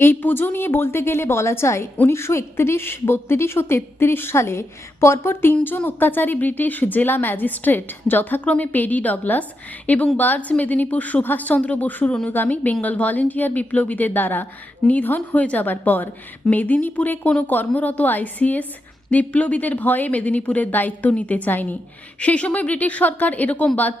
এই পুজো নিয়ে বলতে গেলে বলা যায়, উনিশশো একত্রিশ, বত্রিশ ও তেত্রিশ সালে পরপর তিনজন অত্যাচারী ব্রিটিশ জেলা ম্যাজিস্ট্রেট যথাক্রমে পেরি ডগলাস এবং বার্জ মেদিনীপুর সুভাষচন্দ্র বসুর অনুগামী বেঙ্গল ভলেন্টিয়ার বিপ্লবীদের দ্বারা নিধন হয়ে যাবার পর মেদিনীপুরে কোনো কর্মরত আইসিএস বিপ্লবীদের ভয়ে মেদিনীপুরের দায়িত্ব নিতে চায়নি। সেই সময় ব্রিটিশ সরকার এরকম বাধ্য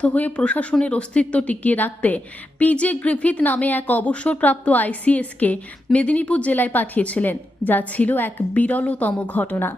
হয়ে প্রশাসনের অস্তিত্ব টিকিয়ে রাখতে পিজে গ্রিফিথ নামে এক অবসরপ্রাপ্ত আইসিএসকে মেদিনীপুর জেলায় পাঠিয়েছিলেন, যা ছিল এক বিরলতম ঘটনা।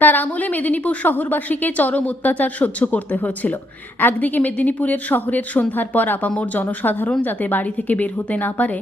তার আমলে মেদিনীপুর শহরবাসীকে চরম অত্যাচার সহ্য করতে হয়েছিল। একদিকে মেদিনীপুরের শহরের সন্ধ্যার পর আপামর জনসাধারণ যাতে বাড়ি থেকে বের হতে না পারে,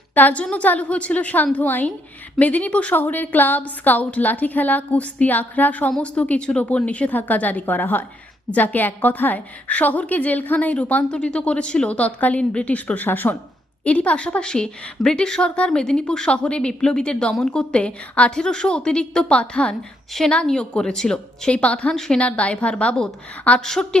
তার জন্য চালু হয়েছিল সান্ধ্য আইন। মেদিনীপুর শহরের ক্লাব, স্কাউট, লাঠি খেলা, কুস্তি, আখড়া সমস্ত কিছুর ওপর নিষেধাজ্ঞা জারি করা হয়, যাকে এক কথায় শহরকে জেলখানায় রূপান্তরিত করেছিল তৎকালীন ব্রিটিশ প্রশাসন। এরই পাশাপাশি ব্রিটিশ সরকার মেদিনীপুর শহরে বিপ্লবীদের দমন করতে আঠেরোশো অতিরিক্ত পাঠান সেনা নিয়োগ করেছিল। সেই পাঠান সেনার দায়ভার বাবদ আটষট্টি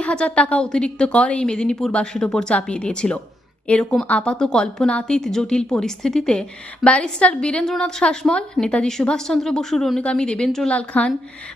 হাজার টাকা অতিরিক্ত কর এই মেদিনীপুরবাসীর ওপর চাপিয়ে দিয়েছিল। এরকম আপাত কল্পনাতীত জটিল পরিস্থিতিতে ব্যারিস্টার বীরেন্দ্রনাথ শাসমল, নেতাজি সুভাষচন্দ্র বসুর অনুগামী দেবেন্দ্রলাল খান,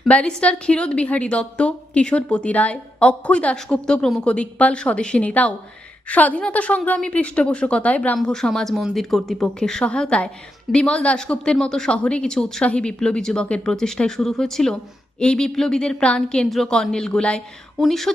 ব্যারিস্টার ক্ষীরোদ বিহারী দত্ত কিশোরপতি রায়, অক্ষয় দাশগুপ্ত প্রমুখ দিকপাল স্বদেশী নেতাও স্বাধীনতা সংগ্রামী পৃষ্ঠপোষকতায় ব্রাহ্ম সমাজ মন্দির কর্তৃপক্ষের সহায়তায় বিমল দাশগুপ্তের মতো শহরে কিছু উৎসাহী বিপ্লবী যুবকের প্রচেষ্টায় শুরু হয়েছিল এই বিপ্লবীদের প্রাণ কেন্দ্র কর্নেল গোলায় উনিশশো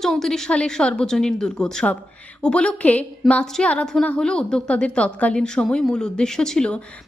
সালের সর্বজনীন দুর্গোৎসব। উপলক্ষে মাতৃ আরাধনা হলো উদ্যোক্তাদের তৎকালীন সময় মূল উদ্দেশ্য ছিল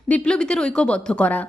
বিপ্লবীদের ঐক্যবদ্ধ করা।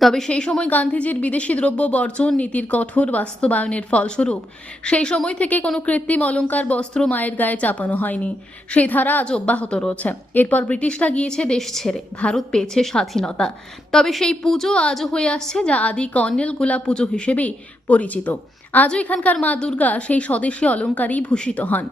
তবে সেই সময় গান্ধীজির বিদেশি দ্রব্য বর্জন নীতির কঠোর বাস্তবায়নের ফলস্বরূপ সেই সময় থেকে কোনো কৃত্রিম অলঙ্কার, বস্ত্র মায়ের গায়ে চাপানো হয়নি। সেই ধারা আজ অব্যাহত রয়েছে। এরপর ব্রিটিশরা গিয়েছে দেশ ছেড়ে। ভারত পেয়েছে স্বাধীনতা। তবে সেই পুজো আজও হয়ে আসছে যা আদি কর্নেল কর্নেলগুলা পুজো হিসেবেই পরিচিত। আজও এখানকার মা দুর্গা সেই স্বদেশী অলঙ্কারেই ভূষিত হন।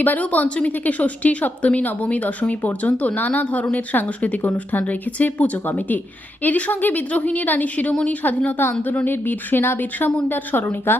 এবারেও পঞ্চমী থেকে ষষ্ঠী, সপ্তমী, নবমী, দশমী পর্যন্ত নানা ধরনের সাংস্কৃতিক অনুষ্ঠান রেখেছে পুজো কমিটি। এরই সঙ্গে বিদ্রোহিনী রানী শিরোমণি স্বাধীনতা আন্দোলনের বীর সেনা বিরসা মুন্ডার স্মরণিকা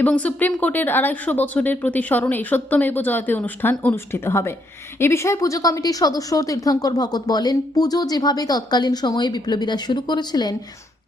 এবং সুপ্রিম কোর্টের আড়াইশো বছরের প্রতি স্মরণে সত্যমেব জয়তে অনুষ্ঠান অনুষ্ঠিত হবে। এ বিষয়ে পুজো কমিটির সদস্য তীর্থঙ্কর ভকত বলেন, পুজো যেভাবে তৎকালীন সময়ে বিপ্লবীরা শুরু করেছিলেন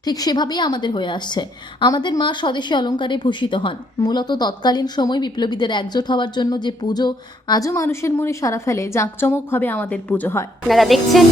ঠিক সেভাবেই আমাদের হয়ে আসছে। আমাদের মা স্বদেশী অলঙ্কারে ভূষিত হন। মূলত তৎকালীন সময় বিপ্লবীদের একজোট হওয়ার জন্য যে পুজো আজও মানুষের মনে সারা ফেলে, জাঁকজমকভাবে আমাদের পুজো হয়। আপনারা দেখছেন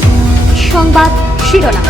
সংবাদ শিরোনাম।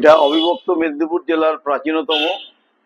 এটা অবিভক্ত মেদিনীপুর জেলার প্রাচীনতম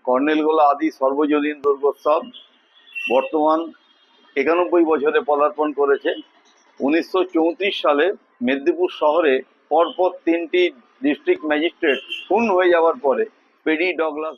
কর্নেলগোলা আদি সর্বজনীন দুর্গোৎসব। বর্তমান একানব্বই বছরে পদার্পণ করেছে। উনিশশো চৌত্রিশ সালে মেদিনীপুর শহরে পরপর তিনটি ডিস্ট্রিক্ট ম্যাজিস্ট্রেট খুন হয়ে যাওয়ার পরে পেডি ডগলাস